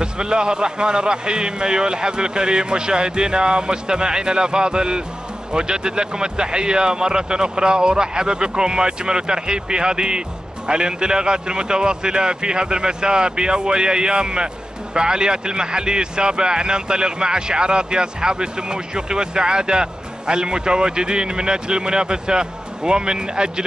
بسم الله الرحمن الرحيم أيها الحفل الكريم مشاهدينا مستمعينا الأفاضل أجدد لكم التحية مرة أخرى أرحب بكم أجمل ترحيب في هذه الانطلاقات المتواصلة في هذا المساء بأول أيام فعاليات المحلي السابع. ننطلق مع شعارات أصحاب السمو الشوقي والسعادة المتواجدين من أجل المنافسة ومن أجل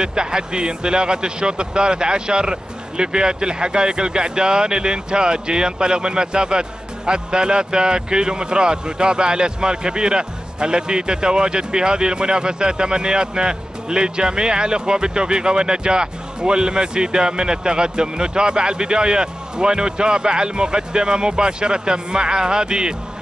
التحدي. انطلاقة الشوط الثالث عشر لفئة الحقائق القعدان الإنتاج ينطلق من مسافة الثلاثة كيلومترات. نتابع الأسماء الكبيرة التي تتواجد في هذه المنافسة. تمنياتنا لجميع الأخوة بالتوفيق والنجاح والمزيد من التقدم. نتابع البداية ونتابع المقدمة مباشرة مع هذه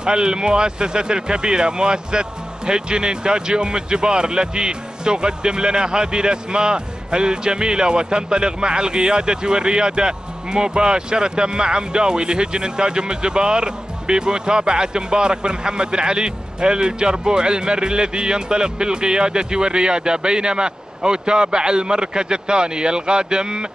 المؤسسة الكبيرة مؤسسة هجن إنتاج أم الزبار التي تقدم لنا هذه الأسماء الجميلة وتنطلق مع القيادة والريادة مباشرة مع مداوي لهجن إنتاج أم الزبار بمتابعة مبارك بن محمد بن علي الجربوع المري الذي ينطلق في القيادة والريادة بينما أتابع المركز الثاني القادم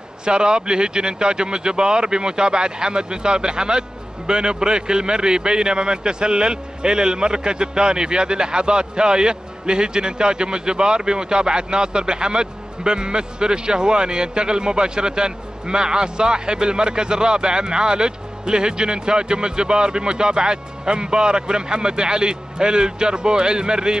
سراب لهجن إنتاج أم الزبار بمتابعة حمد بن سالم بن حمد. بن بريك المري بينما من تسلل إلى المركز الثاني في هذه اللحظات تايه لهجن إنتاج أم الزبار بمتابعة ناصر بن حمد بن مسفر الشهواني. ينتقل مباشرة مع صاحب المركز الرابع معالج لهجن إنتاج أم الزبار بمتابعة مبارك بن محمد بن علي الجربوع المري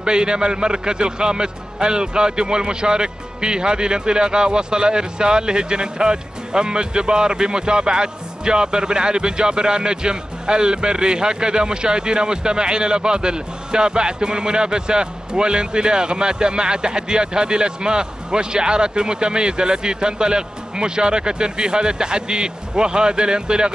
بينما المركز الخامس القادم والمشارك في هذه الانطلاقة. وصل إرسال لهجن إنتاج أم الزبار بمتابعة جابر بن علي بن جابر النجم المري. هكذا مشاهدينا مستمعينا الأفاضل تابعتم المنافسة والانطلاق مع تحديات هذه الأسماء والشعارات المتميزة التي تنطلق مشاركة في هذا التحدي وهذا الانطلاق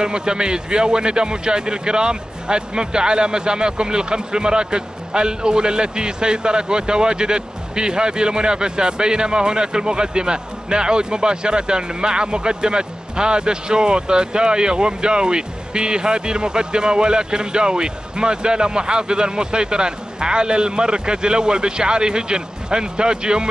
المتميز. بأول نداء مشاهدينا الكرام أتممت على مسامعكم للخمس المراكز الأولى التي سيطرت وتواجدت في هذه المنافسة. بينما هناك المقدمة نعود مباشرة مع مقدمة هذا الشوط تاية ومداوي في هذه المقدمة ولكن مداوي ما زال محافظا مسيطرا. على المركز الأول بشعار هجن انتاج أم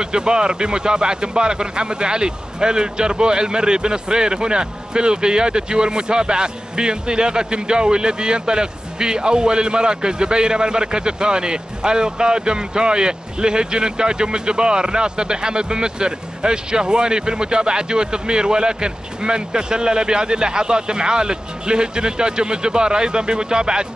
الزبار بمتابعة مبارك بن محمد علي الجربوع المري بن صرير هنا في القيادة والمتابعة بانطلاقة مداوي الذي ينطلق في أول المراكز بينما المركز الثاني القادم تايه لهجن انتاج ام الزبار ناصر بن حمد بن مصر الشهواني في المتابعة والتضمير ولكن من تسلل بهذه اللحظات معالج لهجن انتاج ام الزبار أيضا بمتابعة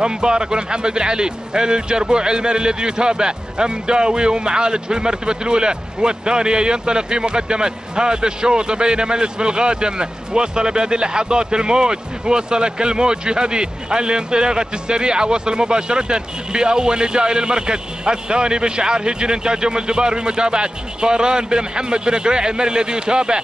مبارك بن محمد بن علي الجربوع المري الذي يتابع. مداوي ومعالج في المرتبة الأولى والثانية ينطلق في مقدمة. هذا الشوط بينما الاسم القادم وصل بهذه اللحظات الموج. وصل كالموج في هذه الانطلاقة السريعة. وصل مباشرة بأول نداء إلى المركز. الثاني بشعار هجن إنتاج أم الزبار بمتابعة. فران بن محمد بن قريع المري الذي يتابع.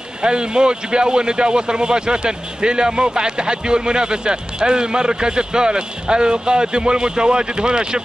الموج بأول نداء وصل مباشرة إلى موقع التحدي والمنافسة. المركز الثالث. القادم والمتواجد هنا شف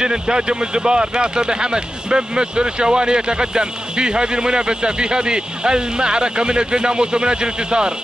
إنتاج أم الزبار ناصر بن حمد بن مسر الشواني يتقدم في هذه المنافسة في هذه المعركة من أجل الناموس ومن أجل الانتصار.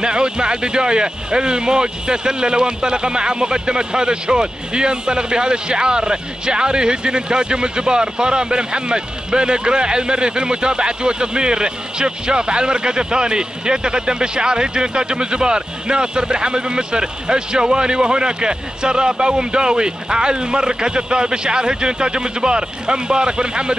نعود مع البداية. الموج تسلل وانطلق مع مقدمة هذا الشوط ينطلق بهذا الشعار. شعار يهجن انتاج ام الزبار فران بن محمد بن قريع المري في المتابعة والتضمير. شوف شاف على المركز الثاني. يتقدم بالشعار هجن انتاج ام الزبار ناصر بن حمد بن مصر الشهواني وهناك. سراب أو مداوي على المركز الثالث بشعار هجن انتاج ام الزبار مبارك بن محمد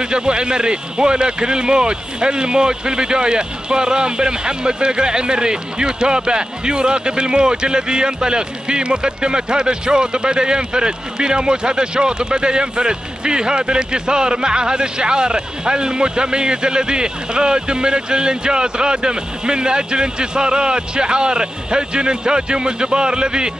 الجربوع المري. ولكن الموج الموج في البداية. فران بن محمد بن قريع المري يتابع يراقب الموج الذي ينطلق. في مقدمة هذا الشوط بدأ ينفرد. بناموس هذا الشوط بدأ ينفرد. في هذا الانتصار مع هذا الشعار المتميز الذي غادم من أجل الإنجاز غادم من أجل انتصارات شعار هجن انتاج ام الزبار الذي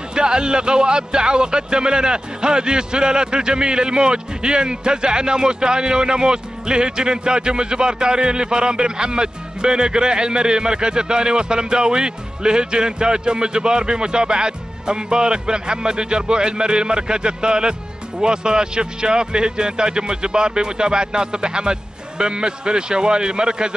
تألق وأبدع وقدم لنا هذه السلالات الجميلة. الموج ينتزع ناموس تهانينا وناموس لهجن انتاج ام الزبار تارين لفران بن محمد. بن قريع المري المركز الثاني وصل مداوي لهجن انتاج أم الزبار بمتابعة مبارك بن محمد الجربوع المري المركز الثالث وصل شفشاف لهجن انتاج أم الزبار بمتابعة ناصر بن حمد بن مسفر الشوالي المركز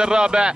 الرابع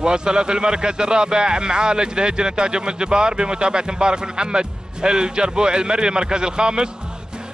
وصل في المركز الرابع معالج لهجن انتاج أم الزبار بمتابعة مبارك بن محمد الجربوع المري المركز الخامس.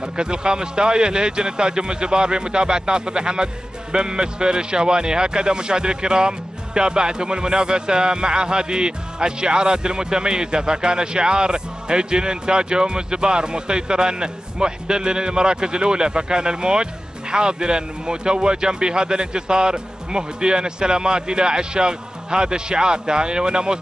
المركز الخامس تايه لهجن انتاج أم الزبار بمتابعة ناصر بن حمد بن مسفر الشهواني. هكذا مشاهدينا الكرام تابعتم المنافسة مع هذه الشعارات المتميزة فكان شعار هجن انتاج ام الزبار مسيطرا محتلا المراكز الأولى فكان الموج حاضرا متوجا بهذا الانتصار مهديا السلامات إلى عشاق هذا الشعار. تهانينا وناموس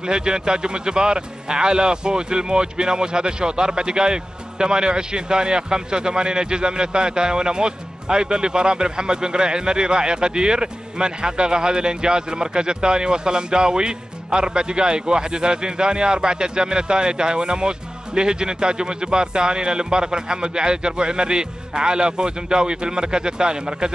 الهجن انتاج ام الزبار على فوز الموج بناموس هذا الشوط. أربع دقائق 28 ثانية 85 جزء من الثانية. تهانينا وناموس أيضا لفران بن محمد بن قريع المري راعي قدير من حقق هذا الإنجاز المركز الثاني وصل مداوي أربع دقائق 31 ثانية أربعة أجزاء من الثانية. تهاني وناموس لهجن انتاج ام الزبار تهانينا لمبارك بن محمد بن علي الجربوع المري على فوز مداوي في المركز الثاني. المركز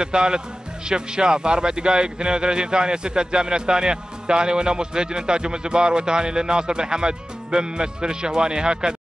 الثالث شفشاف أربع دقائق 32 ثانية ستة أجزاء من الثانية. تهاني وناموس لهجن انتاج ام الزبار وتهاني للناصر بن حمد بن مسفر الشهواني. هكذا.